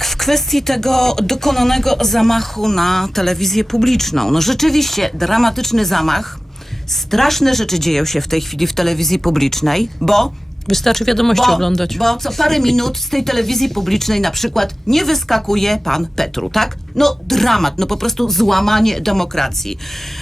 w kwestii tego dokonanego zamachu na telewizję publiczną. No rzeczywiście, dramatyczny zamach. Straszne rzeczy dzieją się w tej chwili w telewizji publicznej, bo Wystarczy wiadomości bo, oglądać. bo co parę minut z tej telewizji publicznej na przykład nie wyskakuje pan Petru, tak? No dramat, no po prostu złamanie demokracji.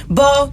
Bo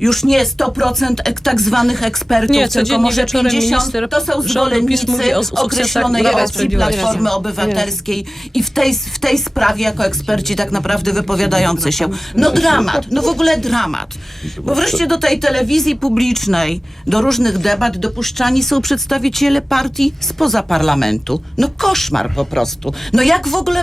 już nie 100% ek, tak zwanych ekspertów, Nie, tylko może wieczorem 50, minister to są zwolennicy o określonej opcji. Platformy Obywatelskiej i w tej, w tej sprawie jako eksperci tak naprawdę wypowiadający się. No dramat, no w ogóle dramat. Bo wreszcie do tej telewizji publicznej, do różnych debat dopuszczani są przedstawiciele partii spoza parlamentu. No koszmar po prostu. No jak w ogóle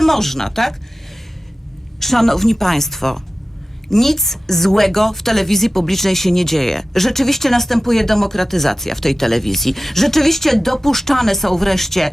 można, tak? Szanowni Państwo, nic złego w telewizji publicznej się nie dzieje. Rzeczywiście następuje demokratyzacja w tej telewizji. Rzeczywiście dopuszczane są wreszcie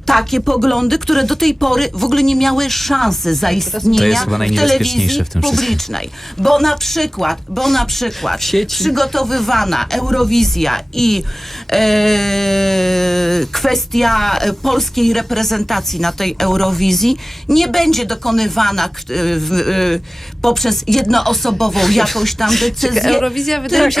takie poglądy, które do tej pory w ogóle nie miały szansy zaistnienia w telewizji w publicznej. Bo na przykład, bo na przykład przygotowywana Eurowizja i e, kwestia e, polskiej reprezentacji na tej Eurowizji nie będzie dokonywana w, e, poprzez jednoosobową jakąś tam decyzję. Eurowizja wydaje mi się.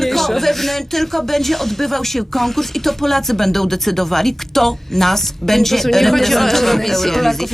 Tylko, wewnę- tylko będzie odbywał się konkurs i to Polacy będą decydowali, kto nas będzie prostu nie chodzi o reprezentował w. Eurowizji.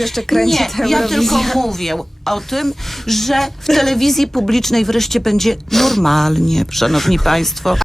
Nie, ja tylko mówię o tym, że w telewizji publicznej wreszcie będzie normalnie, szanowni państwo.